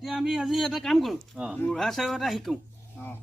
এতিয়া আমি আজি এটা কাম কৰোঁ। বুঢ়া চেও এটা শিকোঁ।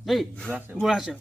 দেই বুঢ়া চেও।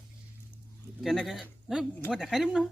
কেনেকৈ মই দেখাই দিম নহয়।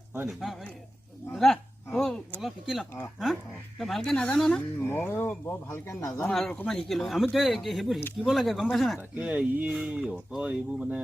দাদা অ। অলপ শিকি লওঁ অ, হা? তই ভালকৈ নাজানো ন? উম, ময়ো বৰ ভালকৈ অ, নাজানো আৰু অকণমান শিকি লওঁ। আমি তই সেইবোৰ শিকিব লাগে গম পাইছ নাই? তাকে ই অত এইবোৰ মানে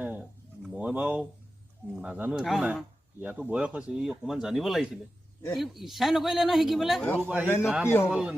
মই বাৰু নাজানো একো অ, নাই। অ। ইয়াতো বয়স হৈছে ই অকমান জানিব লাগিছিলে। নকৰিলে শিকিবলৈ?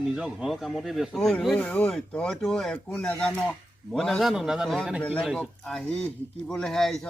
নিজৰ ঘৰৰ কামতে ব্যস্ত তইতো একো নাজানো। মই নাজানো নাজানো আহি শিকিবলৈহে আহিছ।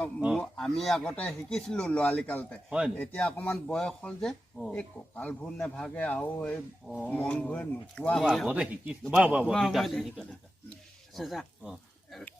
আমি আগতে শিকিছিলো ল'ৰালি কালতে এতিয়া অকমান বয়স হ'ল যে। এই কঁকালবোৰ নেভাগে আৰু এই। মনবোৰে নোপোৱা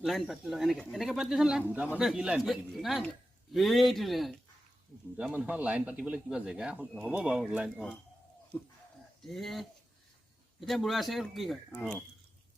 লাইন পাতি লওঁ এনেকৈ এনেকৈ পাতি দেচোন লাইন। দুটা দুটা মানুহৰ লাইন পাতিবলৈ কিবা জেগা হ'ব বাৰু লাইন অ। এতিয়া বুঢ়া আছে কি কয়? অ।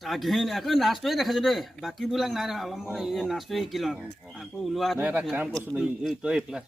তাঘিন আকৌ নাচটোৱে দেখাইছোঁ দেই বাকীবিলাক নাই অলপ এই নাচটোৱে শিকি লওঁ। আকৌ ওলোৱাটো নাই এটা কাম কৰচোন এই এই তই এইফালে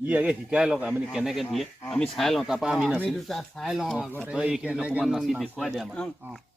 ই আগে শিকাই লওক আপুনি কেনেকে দিয়ে আমি চাই লওঁ তাৰপৰা আমি আমি চাই লওঁ তই এইখিনি অকণমান নাচি দেখুৱাই দে আমাক।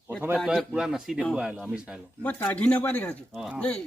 প্ৰথমে তই পুৰা নাচি দেখুৱাই ল আমি চাই লওঁ। মই তাঘিনৰ পৰা দেখাইছোঁ। দেই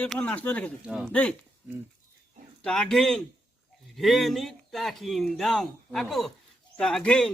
এইখন নাচটোৱে দেখাইছোঁ। অ। দেই। তাঘিন ঘেনি তাখিন দাওঁ আকৌ তাঘিন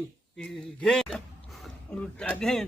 ঘে তাঘিন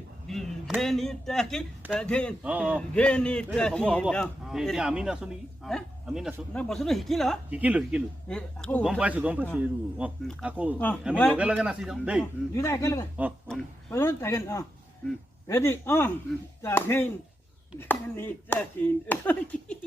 ঘেনি তাখিন তাঘিন অ, অ। ঘেনি এই, হ'ব তাখিন হ'ব দাওঁ এই, এতিয়া আমি নাচো নেকি? হে? আমি নাচো। নাই বস্তুটো শিকি ল শিকিলো শিকিলো। এই আকৌ গম পাইছো গম পাইছো। এইটো অ আকৌ অ, আমি মই- লগে লগে নাচি যাওঁ। দেই। দুইটা একেলগে। অ অ। Perdón, Tagen, ah. Mm. Ready, ah. Tagen. Ni Tagen.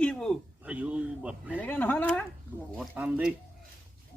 Ibu. আইও বাপ এনেকে নহয় নহয় বৰ টান দেই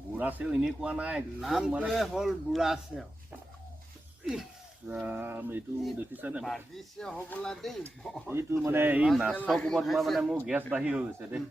বুঢ়া কোৱা নাই নামটোৱে হ'ল বুঢ়া চেও। ৰাম, এইটো দেখিছানে বাঢ়িছে হ'বলা দেই এইটো মানে এই নাচৰ কোবত মই মানে মোৰ গেছ বাঢ়ি হৈ গৈছে দেই।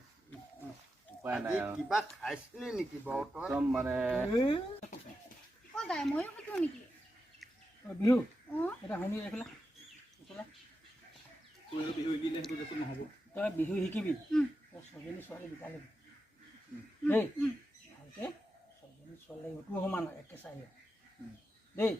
উপায় নাই আজি আৰু। কিবা খাইছিলি নেকি বাৰু তই? একদম মানে সদায় ময়ো শিকো নেকি? বিহু। এটা শুনি এইফালে শিকিবি। তই ছোৱালী দেই ভালকে ছজনী ছোৱালী লাগিব তোৰ সমান একে চাই দেই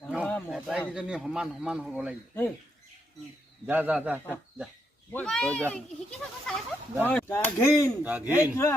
অঁ, মজা আটাইকেইজনী সমান সমান হ'ব লাগিব। দেই। যা যা যা যা যা। মই তই যা। শিকি থাকো চাইছো যা। ঐ, তাঘিন তাঘিন। এই চোৱা।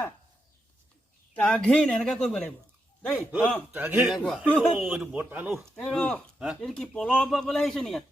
তাঘিন এনেকে কৰিব লাগিব। দেই অঁ। তেনেকুৱা অ, এইটো বৰ টান অ। এই ৰ হা? এইটো কি পলৰ পৰা বোলে আহিছে নেকি ইয়াত?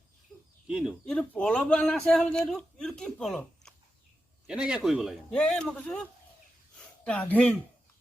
কিনো? এইটো পলৰ পৰা নাচে হ'লগে এইটো। এইটো কি পলহ? কেনেকে কৰিব লাগে? এই মই কৈছোঁ তাঘিন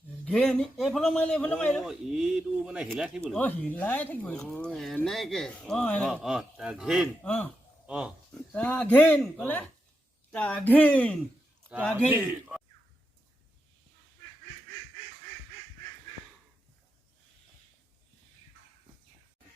ঘেন এইফালে মাৰিলে এইফালে মাৰিলে অ, এইটো মানে হিলাই থাকিব অঁ লাগিব। হিলাই থাকিব অ, এনেকে। অঁ অ অ তা ঘিন। অঁ। অ। তাঘিন ক'লে? তাঘিন তাঘিন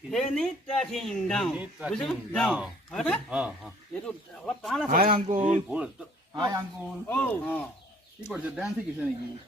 ঘেনি তাঘিন ডাউন ঘেনি। তাঘিন বুজিলোঁ? ডাউন। ডাউন হয়নে? অ অ। এইটো অলপ টান আছে। Hi uncle. এই বৰ একদম- হাই আংকুল। অ' অঁ। কি কৰিছে? ডেন্স শিকিছে নেকি? এই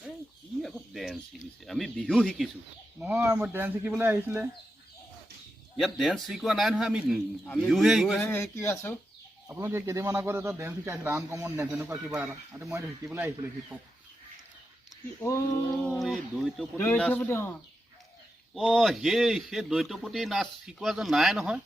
কি আকৌ ডেন্স শিকিছে? আমি বিহু শিকিছো। নহয় মই ডেন্স শিকিবলৈ আহিছিলে। ইয়াত ডেন্স শিকোৱা নাই নহয় আমি আমি বিহুহে শিকি আছো। আপোনালোকে কেইদিনমান আগত এটা ডেন্স শিকাইছিলে আনকমন ডেন্স এনেকুৱা কিবা এটা। আৰু মই শিকিবলৈ আহিছিলোঁ হিপ হপ অ, সেই সেই দ্বৈতপতি নাচ শিকোৱাজন নাই নহয়।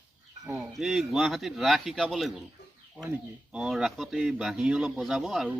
অঁ। এই গুৱাহাটীত ৰাস শিকাবলৈ গ'ল। হয় নেকি? অ ৰাসত এই বাঁহী অলপ বজাব আৰু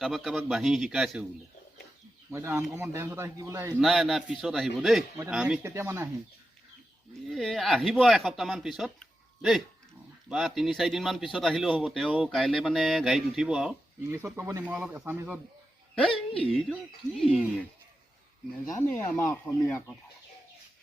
কাৰোবাক কাৰোবাক বাঁহী শিকাইছে বোলে। মই এতিয়া আনকমন ডেন্স এটা শিকিবলৈ আহিছোঁ নাই নাই পিছত আহিব দেই। আমি কেতিয়া মানে আহিম? এই আহিব এসপ্তাহমান পিছত দেই। বা তিনি চাৰিদিনমান পিছত আহিলেও হ'ব তেওঁ কাইলৈ মানে গাড়ীত উঠিব আৰু। ইংলিছত ক'ব নি মই অলপ এইটো কি? নেজানে আমাৰ অসমীয়া কথা।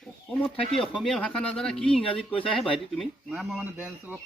অসমত থাকি অসমীয়া ভাষা নাজানা কি ইংৰাজীত কৈছাহে ভাইটি তুমি? নাই মই মানে ডেন্স অলপ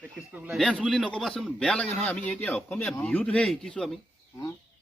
প্ৰেক্টিছ কৰিবলৈ ডেন্স বুলি নক'বাচোন বেয়া লাগে নহয় আমি এতিয়া অসমীয়া বিহুটোহে শিকিছোঁ আমি।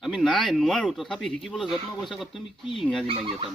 আমি নাই নোৱাৰোঁ। তথাপি শিকিবলৈ যত্ন কৰিছা আকৌ তুমি কি ইংৰাজী মাৰি আছা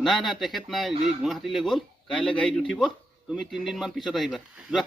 নাই নাই তেখেত নাই এই গুৱাহাটীলৈ গ'ল। কাইলৈ গাড়ীত উঠিব। তুমি তিনিদিনমান পিছত আহিবা। যোৱা।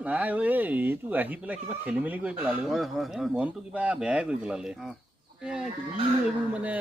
নাই ঐ এইটো আহি পেলাই কিবা খেলি মেলি কৰি পেলালে। মনটো কিবা বেয়াই কৰি পেলালে। অঁ। এইবোৰ মানে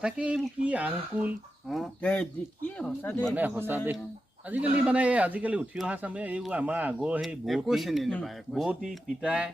তাকে এইবোৰ কি আংকুল? মানে সঁচা। দেই। আজিকালি মানে এই আজিকালি উঠি অহা চামে এইবোৰ আমাৰ আগৰ সেই বৌতি পিতাই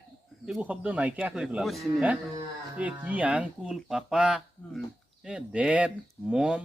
এইবোৰ শব্দ নাইকিয়া কৰি পেলালে? নাপায়। এই কি আংকুল পাপা উম। এ ডেড মম।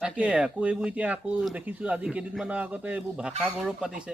তাকে আকৌ এইবোৰ এতিয়া আকৌ দেখিছো আজি কেইদিনমানৰ আগতে এইবোৰ ভাষা গৌৰৱ পাতিছে।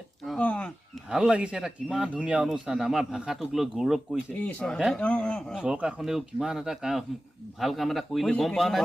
ভালো লাগিছে এটা কিমান ধুনীয়া অনুষ্ঠান আমাৰ ভাষাটোক লৈ গৌৰৱ কৰিছে। চৰকাৰখনেও কিমান এটা ভালো কাম এটা কৰিলে গম পোৱা নাই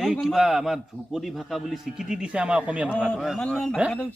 এই কিবা আমাৰ ধ্ৰুপদী ভাষা বুলি স্বীকৃতি দিছে আমাৰ অসমীয়া ভাষাটো? ভাষাটোক।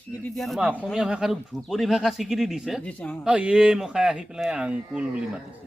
আমাৰ অসমীয়া ভাষাটোক ধ্ৰুপদী ভাষা স্বীকৃতি দিছে। দিছে, আৰু এই মখাই আহি পেলাই আংকুল বুলি মাতিছে।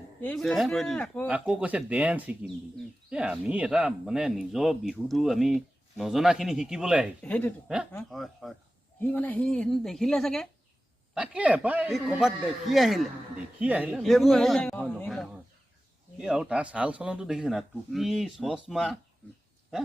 আকৌ কৈছে ডেন্স শিকিম বুলি এ আমি এটা মানে নিজৰ বিহুটো আমি নজনাখিনি শিকিবলৈ আহিছো। সেইটোতো সি মানে সি দেখিলে চাগে? তাকে পাই ক'ৰবাত দেখি আহিলে। দেখি আহিলে। এই আৰু তাৰ চাল চলনটো দেখিছে না? টুপি চচমা হে?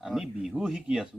আমি বিহু শিকি আছো।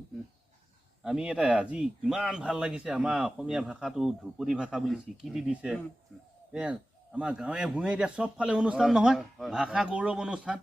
আমি এটা আজি কিমান ভাল লাগিছে আমাৰ অসমীয়া ভাষাটো ধ্ৰুপদী ভাষা বুলি স্বীকৃতি দিছে। আমাৰ গাঁৱে ভূঞে এতিয়া চবফালে অনুষ্ঠান হয়, নহয় হয়, হয়, ভাষা গৌৰৱ অনুষ্ঠান।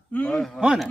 হয় নাই?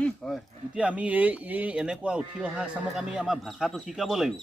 এতিয়া আমি এই এই এনেকুৱা উঠি অহা চামক আমি আমাৰ ভাষাটো শিকাব লাগিব।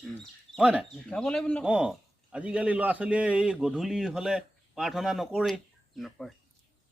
হয় নাই? শিকাব লাগিব অঁ আজিকালি ল'ৰা ছোৱালীয়ে এই গধূলি হ'লে প্ৰাৰ্থনা নকৰেই।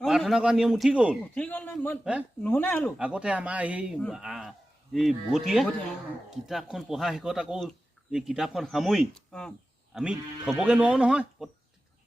প্ৰাৰ্থনা কৰা নিয়ম উঠি গ'ল। উঠি গ'ল নে? মই হে? নুশুনাই হ'লো। আগতে আমাৰ এই এই অঁ, কিতাপখন পঢ়া শেষত আকৌ এই কিতাপখন সামৰি। আমি থ'বগৈ নোৱাৰো নহয়।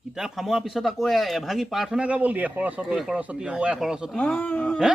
কিতাপ সামৰাৰ পিছত আকৌ এভাগি প্ৰাৰ্থনা গাবলৈ দিয়ে সৰস্বতী সৰস্বতী অ আই সৰস্বতী। হে?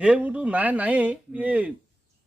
সেইবোৰতো নাই নায়েই। এই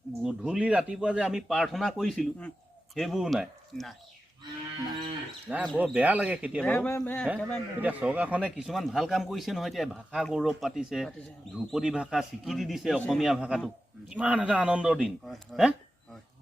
গধূলি ৰাতিপুৱা যে আমি প্ৰাৰ্থনা কৰিছিলোঁ। সেইবোৰো নাই। নাই। বৰ বেয়া লাগে কেতিয়াবা। এতিয়া চৰকাৰখনে কিছুমান ভাল কাম কৰিছে নহয় এতিয়া ভাষা গৌৰৱ পাতিছে। ধ্ৰুপদী ভাষা স্বীকৃতি দিছে অসমীয়া ভাষাটোক কিমান এটা আনন্দৰ দিন। হে?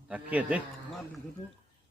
তাকে দেই।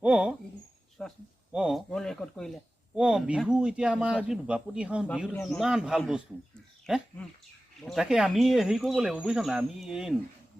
অঁ। অঁ। ৰেকৰ্ড কৰিলে। অঁ বিহু এতিয়া আমাৰ যিটো বাপতি সাহোন বিহুটো। কিমান ভাল বস্তু হে। তাকে আমি হেৰি কৰিব লাগিব বুজিছ না আমি এই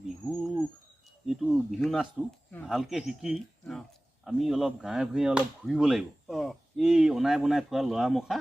বিহু এইটো বিহু নাচটো। ভালকে শিকি আমি অলপ গাঁৱে ভূঞে অলপ ঘূৰিব লাগিব। এই অনাই বনাই খোৱা ল'ৰা মখা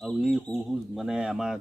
আৰু এই সৰু সৰু মানে আমাৰ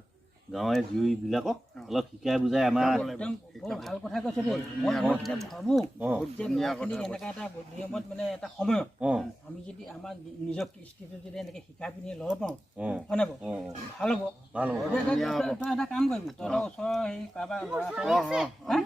গাঁৱে জীয়ৰীবিলাকক। অলপ শিকাই বুজাই আমাৰ শিকাব লাগিব। একদম বৰ ভাল কথা কৈছে দেই। ধুনীয়া মই মই কথা। কেতিয়া ভাবোঁ অঁ। যে ধুনীয়া ল'ৰাখিনিক কথা এনেকুৱা এটা নিয়মত মানে এটা সময়ত অঁ। আমি যদি আমাৰ নি- নিজৰ কৃষ্টিটো যদি এনেকৈ শিকাই পিনি ল'ব পাৰোঁ অঁ। হয় নাই বাৰু? অঁ। ভাল হ'ব। ভাল হ'ব। তই- তই- ধুনীয়া হ'ব। তই- তই এটা কাম কৰিবি তহঁতৰ ওচৰৰ সেই কাৰোবাৰ ল'ৰা ছোৱালী অঁ অঁ হা?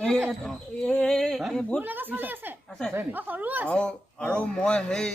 এই এই- এই- এই বহুত আছে। আছে। নি? আৰু আৰু মই সেই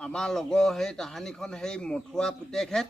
আমাৰ লগৰ সেই তাহানিখন সেই মথুৱা পুতেকহেঁত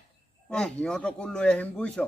এই সিহঁতকো লৈ আহিম বুজিছ?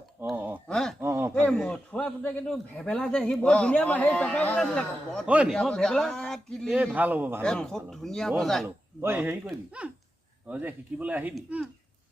এই পুতেকে কিন্তু ভেবেলা যে সি বৰ ধুনীয়া হয় নি? ভেবেলা? ভাল হ'ব ভাল খুব। ধুনীয়া। ঐ হেৰি কৰিবি। তই যে শিকিবলৈ আহিবি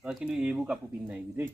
তই কিন্তু এইবোৰ কাপোৰ পিন্ধি নাহিবি দেই।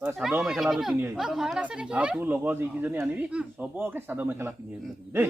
তই চাদৰ মেখেলাযোৰ পিন্ধি আহিবি। আৰু তোৰ লগৰ যিকেইজনী আনিবি চবকে চাদৰ মেখেলা পিন্ধি আহিবি। দেই।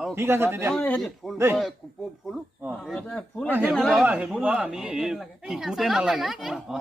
আৰু ঠিক আছে তেতিয়া। ফুল সেইবোৰ বাৰু আমি শিকোতে নালাগে।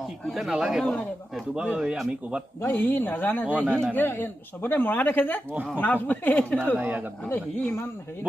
শিকোতে নালাগে বাৰু। সেইটো বাৰু আমি ক'ৰবাত সি নাজানে। চবতে মৰা দেখে যে। নাচ সি ইমান হেৰি